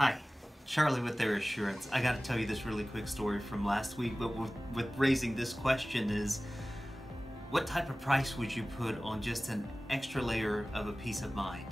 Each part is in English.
Hi, Charlie with Air Assurance. I got to tell you this really quick story from last week, but with, with raising this question is, what type of price would you put on just an extra layer of a peace of mind?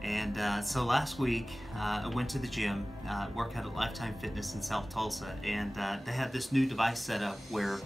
And uh, so last week, uh, I went to the gym, uh, work out at Lifetime Fitness in South Tulsa, and uh, they had this new device set up where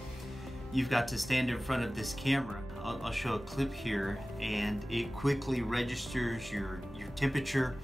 you've got to stand in front of this camera. I'll, I'll show a clip here, and it quickly registers your, your temperature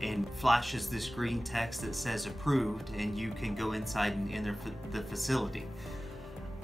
and flashes this green text that says approved, and you can go inside and enter the facility.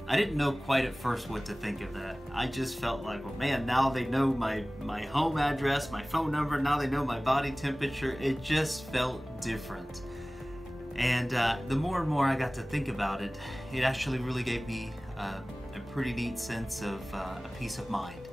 I didn't know quite at first what to think of that. I just felt like, well, man, now they know my, my home address, my phone number, now they know my body temperature. It just felt different. And uh, the more and more I got to think about it, it actually really gave me uh, a pretty neat sense of uh, a peace of mind.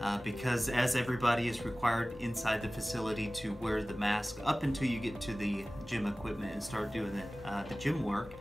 Uh, because as everybody is required inside the facility to wear the mask up until you get to the gym equipment and start doing the, uh, the gym work,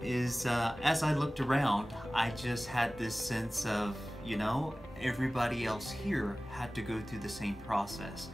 is uh, as I looked around, I just had this sense of, you know, everybody else here had to go through the same process.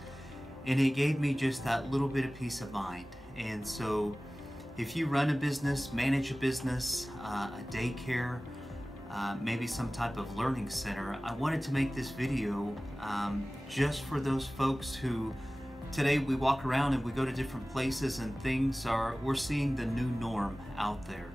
And it gave me just that little bit of peace of mind. And so, if you run a business, manage a business, uh, a daycare, uh, maybe some type of learning center, I wanted to make this video um, just for those folks who today we walk around and we go to different places and things are, we're seeing the new norm out there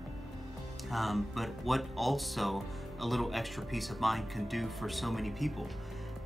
um, but what also a little extra peace of mind can do for so many people.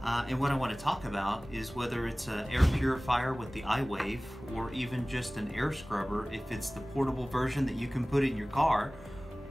Uh, and what I want to talk about is whether it's an air purifier with the iWave or even just an air scrubber, if it's the portable version that you can put in your car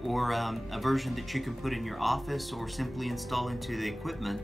or um, a version that you can put in your office or simply install into the equipment,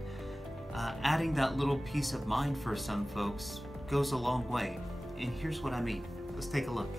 uh, adding that little peace of mind for some folks goes a long way. And here's what I mean. Let's take a look.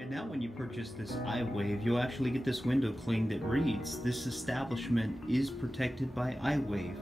And now when you purchase this iWave, you'll actually get this window cling that reads, this establishment is protected by iWave.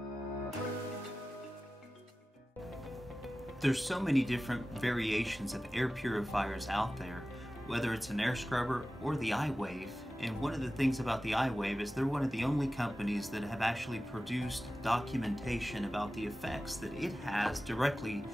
There's so many different variations of air purifiers out there, whether it's an air scrubber or the iWave. And one of the things about the iWave is they're one of the only companies that have actually produced documentation about the effects that it has directly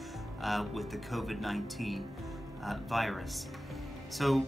uh, with the COVID-19 uh, virus. So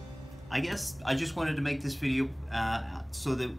I guess I just wanted to make this video uh, so that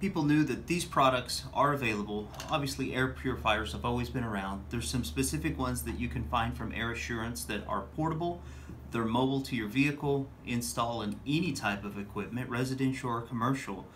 people knew that these products are available. Obviously air purifiers have always been around. There's some specific ones that you can find from Air Assurance that are portable. They're mobile to your vehicle, install in any type of equipment, residential or commercial.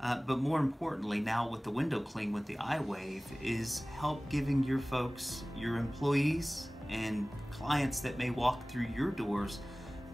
Uh, but more importantly, now with the window clean with the iWave, is help giving your folks, your employees, and clients that may walk through your doors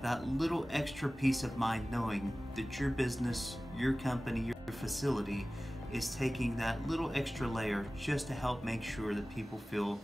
that little extra peace of mind knowing that your business, your company, your facility is taking that little extra layer just to help make sure that people feel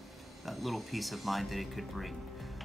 that little peace of mind that it could bring.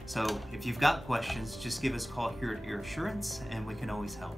So if you've got questions, just give us a call here at Air Assurance and we can always help.